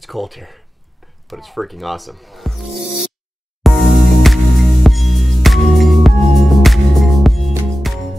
It's cold here, but it's freaking awesome.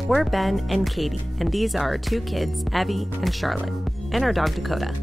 We're Ben and Katie, and these are our two kids, Evie and Charlotte, and our dog Dakota.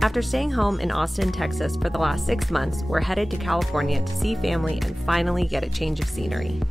After staying home in Austin, Texas for the last six months, we're headed to California to see family and finally get a change of scenery.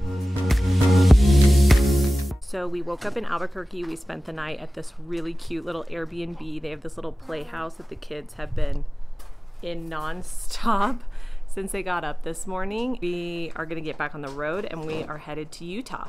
So we woke up in Albuquerque. We spent the night at this really cute little Airbnb. They have this little playhouse that the kids have been in nonstop since they got up this morning. We are going to get back on the road and we are headed to Utah.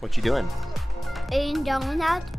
What you doing? eating donuts.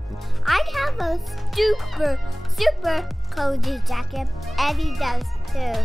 I have a super, super cozy jacket. Evie does too.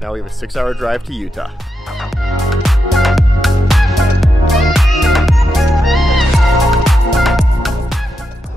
Now we have a six hour drive to Utah.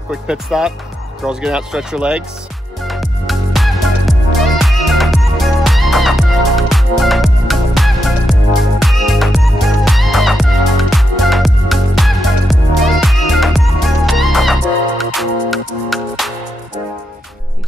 Quick pit stop. Girls get out, stretch your legs.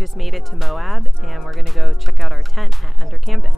Just made it to Moab and we're to go check out our tent at Under Canvas.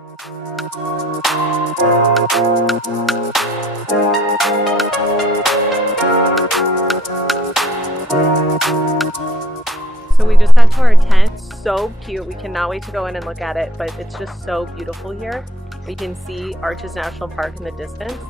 So we just got to our tent. So cute. We cannot wait to go in and look at it, but it's just so beautiful here. We can see Arches National Park in the distance.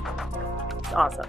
It's awesome.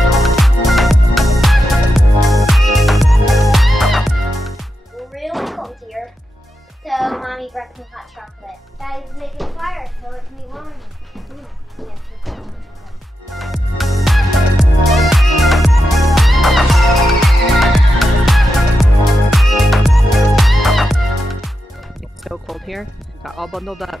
So here. Got all bundled up.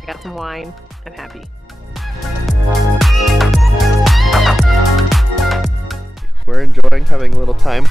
I got some wine. I'm happy. We're enjoying having a little time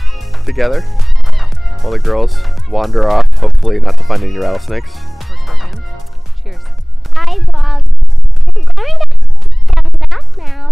together while the girls wander off, hopefully not to find any rattlesnakes. Cheers. Hi vlog. I'm going to have a bath now.